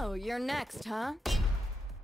So, you're next, huh?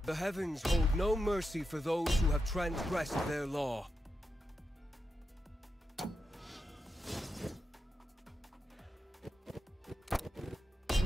The heavens hold no mercy for those who have transgressed their law.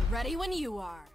Ready when you are.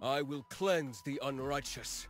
I will cleanse the unrighteous.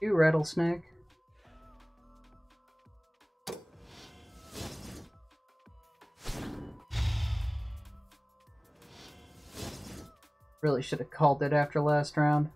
You rattlesnake. Really should have called it after last round.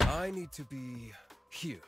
I need to be here.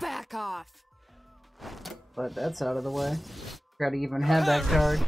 Back off! But that's out of the way. Gotta even have that card.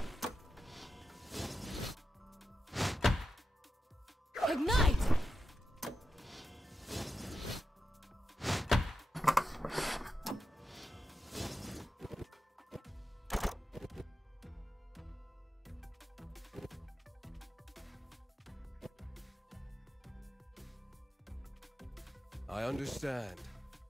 I understand.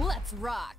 Let's rock!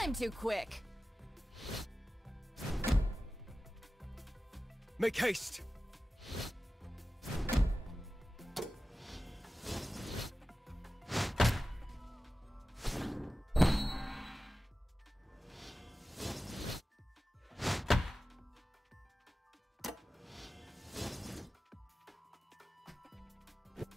I'm too quick. Make haste!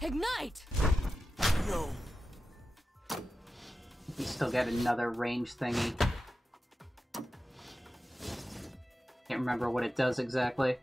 Ignite! No. We still got another range thingy. Can't remember what it does exactly.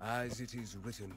As it is written.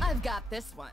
I've got this one.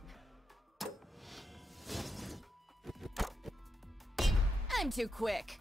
I'm too quick.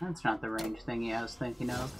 That's not the range thingy I was thinking of.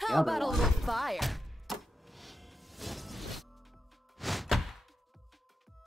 The How other about a little fire?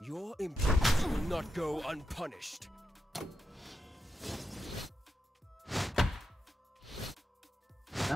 Your impudence will not go unpunished.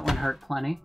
One hurt plenty.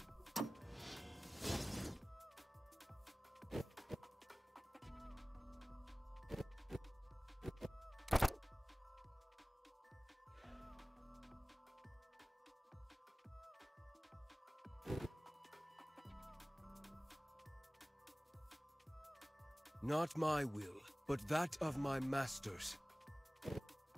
Not my will, but that of my masters.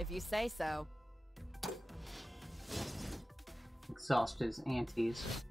If you say so. Exhaust his antes.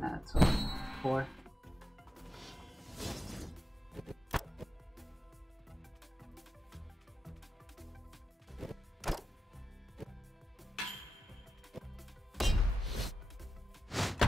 That's what it's for.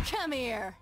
Come here!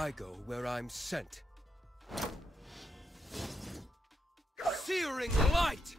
I go where I'm sent. Searing light!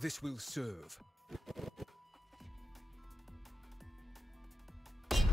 This will serve.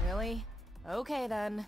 Really? Okay then.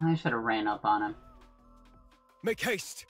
I should have ran up on him. Make haste!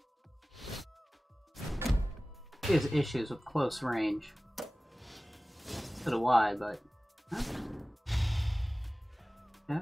He has issues with close range. So do I, but... huh? Yeah.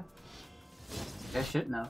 I should know.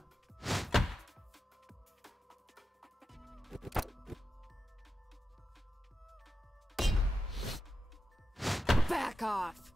Back off!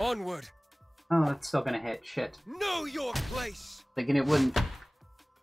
Onward! Oh, it's still gonna hit. Shit. Know your place! Thinking it wouldn't.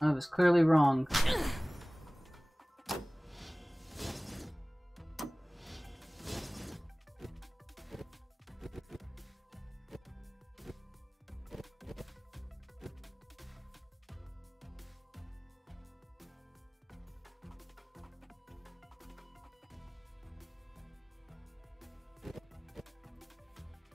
Oh, I was clearly wrong.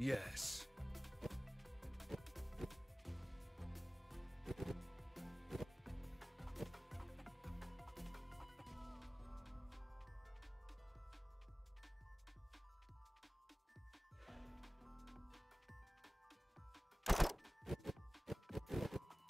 Yes.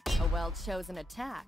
A well-chosen attack.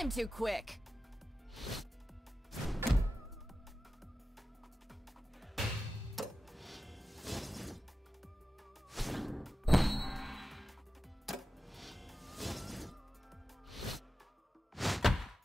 I'm too quick.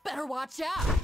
Better watch out!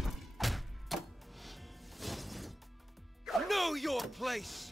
Know your place!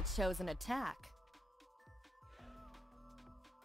A well-chosen attack.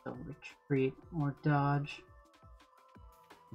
So retreat or dodge.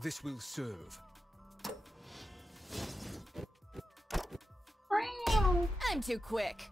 This will serve. I'm too quick.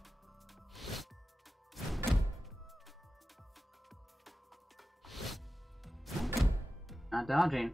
Not dodging.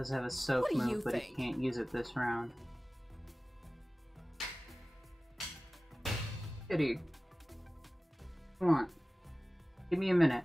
Does have a soak What do you move, but he can't use it this round. Kitty. Come on. Give me a minute.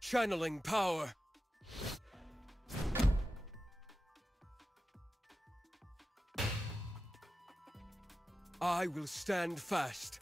Channeling power. I will stand fast.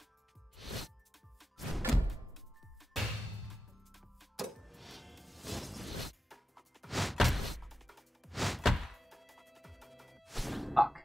Fuck.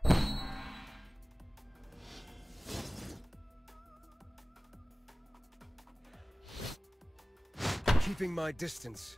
Keeping my distance.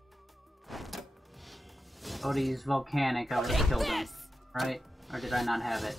Oh, to use volcanic, I would have Take killed him. Right? Or did I not have it?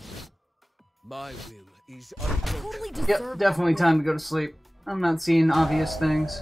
My will is. Totally Yep, deserved definitely time to go to sleep. I'm not seeing obvious things.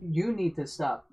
You need to stop.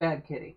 Bad kitty.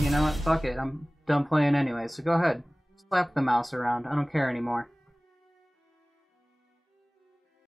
You know what? Fuck it. I'm done playing anyway, so go ahead. Slap the mouse around. I don't care anymore.